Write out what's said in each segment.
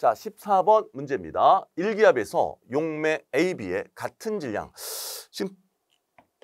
자, 14번 문제입니다. 일기압에서 용매 AB의 같은 질량. 지금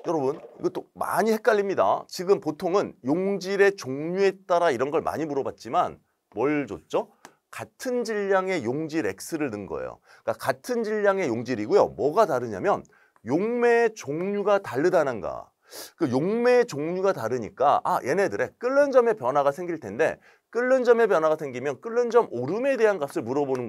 여러분 이것도 많이 헷갈립니다. 지금 보통은 용질의 종류에 따라 이런 걸 많이 물어봤지만 뭘 줬죠? 같은 질량의 용질 X를 넣은 거예요. 그러니까 같은 질량의 용질이고요. 뭐가 다르냐면 용매의 종류가 다르다는가. 그 용매의 종류가 다르니까 아 얘네들의 끓는 점의 변화가 생길 텐데 끓는 점의 변화가 생기면 끓는 점 오름에 대한 값을 물어보는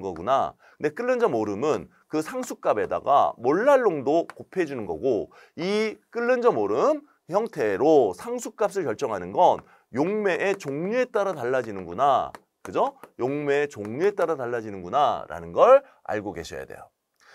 거구나. 근데 끓는 점 오름은 그 상수값에다가 몰랄농도 곱해주는 거고 이 끓는 점 오름 형태로 상수값을 결정하는 건 용매의 종류에 따라 달라지는구나. 그죠? 용매의 종류에 따라 달라지는구나 라는 걸 알고 계셔야 돼요.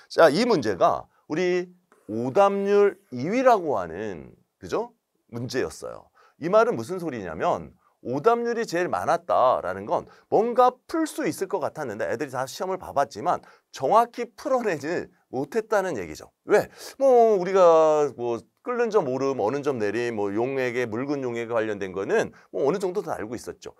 자, 이 문제가 우리 오답률 2위라고 하는 그죠? 문제였어요. 이 말은 무슨 소리냐면 오답률이 제일 많았다라는 건 뭔가 풀 수 있을 것 같았는데 애들이 다 시험을 봐봤지만 정확히 풀어내지 못했다는 얘기죠. 왜? 뭐 우리가 뭐 끓는 점 오름, 어느 점 내림, 뭐 용액에 묽은 용액에 관련된 거는 뭐 어느 정도 다 알고 있었죠.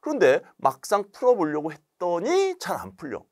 그런데 막상 풀어보려고 했더니 잘 안 풀려.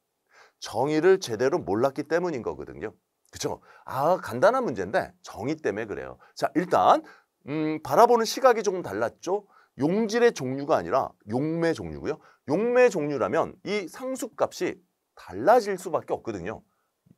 정의를 제대로 몰랐기 때문인 거거든요. 그죠? 아 간단한 문제인데 정의 때문에 그래요. 자 일단 음, 바라보는 시각이 조금 달랐죠. 용질의 종류가 아니라 용매 종류고요. 용매 종류라면 이 상수값이 달라질 수밖에 없거든요.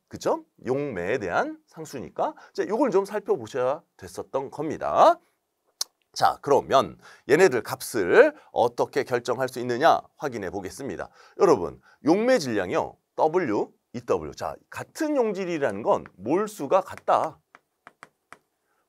그죠? 용매에 대한 상수니까 자, 이걸 좀 살펴보셔야 됐었던 겁니다. 자, 그러면 얘네들 값을 어떻게 결정할 수 있느냐 확인해 보겠습니다. 여러분, 용매 질량이요. W, EW. 자, 같은 용질이라는 건 몰수가 같다.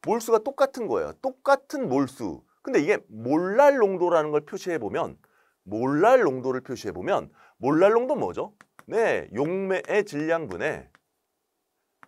몰수가 똑같은 거예요. 똑같은 몰수. 근데 이게 몰랄 농도라는 걸 표시해 보면 몰랄 농도를 표시해 보면 몰랄 농도 뭐죠? 네, 용매의 질량분의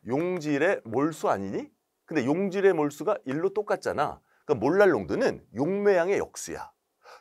용질의 몰수 아니니? 근데 용질의 몰수가 1로 똑같잖아. 그러니까 몰랄 농도는 용매양의 역수야.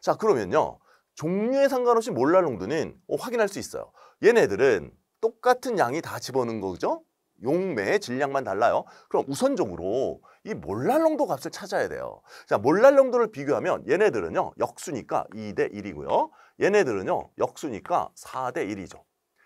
자, 그러면요. 종류에 상관없이 몰랄 농도는 어, 확인할 수 있어요. 얘네들은 똑같은 양이 다 집어넣은 거죠? 용매의 질량만 달라요. 그럼 우선적으로 이 몰랄농도 값을 찾아야 돼요. 자, 몰랄농도를 비교하면 얘네들은요. 역수니까 2대 1이고요. 얘네들은요. 역수니까 4대 1이죠.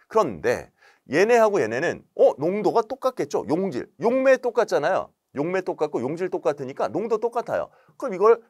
그런데 얘네하고 얘네는 어 농도가 똑같겠죠. 용질. 용매 똑같잖아요. 용매 똑같고 용질 똑같으니까 농도 똑같아요. 그럼 이걸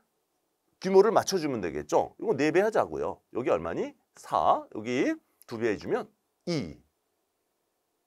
규모를 맞춰주면 되겠죠. 이거 4배 하자고요. 여기 얼마니? 4. 여기 2배 해주면 2.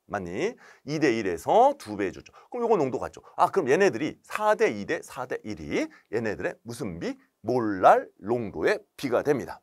맞니? 2대 1에서 2배 해줬죠. 그럼 이거 농도 같죠. 아 그럼 얘네들이 4대 2대 4대 1이 얘네들의 무슨 비? 몰랄 농도의 비가 됩니다.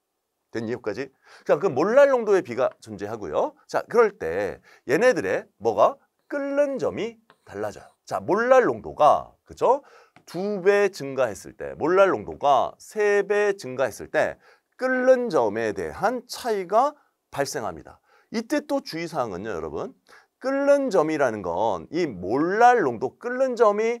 됐니 여기까지? 자 그럼 몰랄 농도의 비가 존재하고요. 자 그럴 때 얘네들의 뭐가 끓는 점이 달라져요. 자 몰랄 농도가 그죠? 두 배 증가했을 때 몰랄 농도가 세 배 증가했을 때 끓는 점에 대한 차이가 발생합니다. 이때 또 주의사항은요 여러분 끓는 점이라는 건 이 몰랄 농도 끓는 점이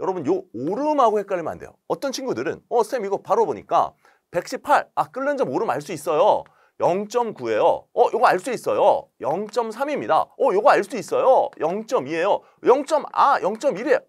여러분 요 오름하고 헷갈리면 안 돼요. 어떤 친구들은 어 쌤 이거 바로 보니까 118. 아 끓는 점 오름 알 수 있어요. 0.9예요. 어 요거 알 수 있어요. 0.3입니다. 어 요거 알 수 있어요. 0.2예요. 0. 아 0.1이에요.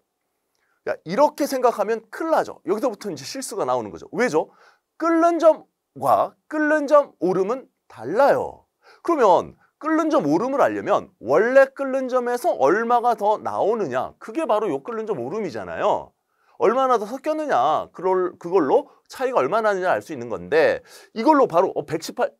야, 이렇게 생각하면 큰일 나죠. 여기서부터 이제 실수가 나오는 거죠. 왜죠? 끓는 점과 끓는 점 오름은 달라요. 그러면 끓는 점 오름을 알려면 원래 끓는 점에서 얼마가 더 나오느냐 그게 바로 요 끓는 점 오름이잖아요. 얼마나 더 섞였느냐 그걸, 그걸로 차이가 얼마나 나느냐 알 수 있는 건데 이걸로 바로 어, 118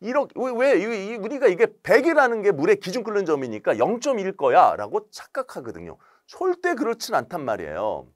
이렇게 왜, 왜 이, 우리가 이게 100이라는 게 물의 기준 끓는 점이니까 0.1일 거야 라고 착각하거든요. 절대 그렇진 않단 말이에요.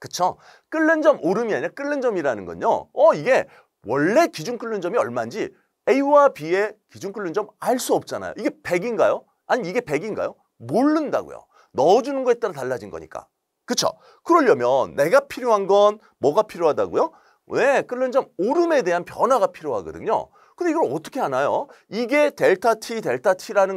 그쵸? 끓는 점 오름이 아니라 끓는 점이라는 건요. 어 이게 원래 기준 끓는 점이 얼마인지 A와 B의 기준 끓는 점 알 수 없잖아요. 이게 100인가요? 아니 이게 100인가요? 모른다고요. 넣어주는 거에 따라 달라진 거니까. 그쵸? 그러려면 내가 필요한 건 뭐가 필요하다고요? 왜? 끓는 점 오름에 대한 변화가 필요하거든요. 근데 이걸 어떻게 하나요? 이게 델타 T, 델타 T라는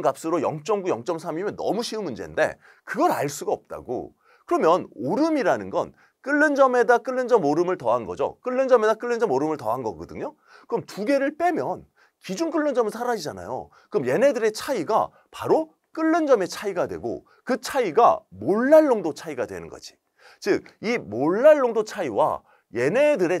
값으로 0.9, 0.3이면 너무 쉬운 문제인데 그걸 알 수가 없다고. 그러면 오름이라는 건 끓는 점에다 끓는 점 오름을 더한 거죠. 끓는 점에다 끓는 점 오름을 더한 거거든요. 그럼 두 개를 빼면 기준 끓는 점은 사라지잖아요. 그럼 얘네들의 차이가 바로 끓는 점의 차이가 되고 그 차이가 몰랄 농도 차이가 되는 거지. 즉, 이 몰랄 농도 차이와 얘네들의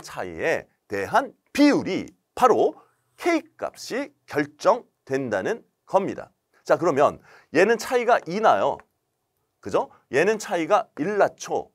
차이에 대한 비율이 바로 K값이 결정된다는 겁니다. 자 그러면 얘는 차이가 2 나요. 그죠? 얘는 차이가 1 나죠.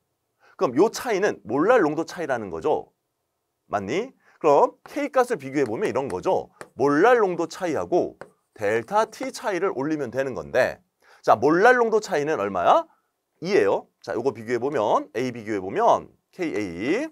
그럼 요 차이는 몰랄 농도 차이라는 거죠. 맞니? 그럼 K 값을 비교해 보면 이런 거죠. 몰랄 농도 차이하고 델타 T 차이를 올리면 되는 건데 자 몰랄 농도 차이는 얼마야? 2예요. 자 요거 비교해 보면 A 비교해 보면 KA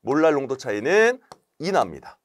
몰랄 농도 차이는 2 납니다.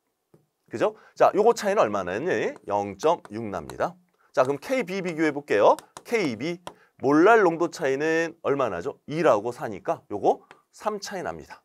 그죠? 자 요거 차이는 얼마나 했니? 0.6 납니다. 자 그럼 KB 비교해 볼게요. KB 몰랄 농도 차이는 얼마나죠? 2라고 사니까 요거 3 차이 납니다.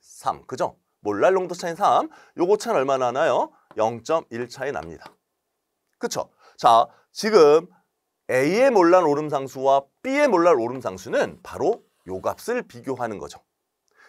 3 그죠? 몰랄 농도 차이 3 요거 차는 얼마나 나요? 0.1 차이 납니다. 그쵸? 자 지금 A의 몰랄 오름상수와 B의 몰랄 오름상수는 바로 요 값을 비교하는 거죠.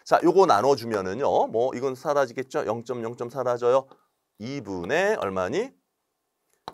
자, 요거 나눠주면은요. 뭐 이건 사라지겠죠? 0.0점 사라져요. 2분의 얼마니?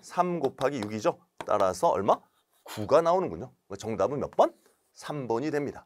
3 곱하기 6이죠. 따라서 얼마? 9가 나오는군요. 정답은 몇 번? 3번이 됩니다.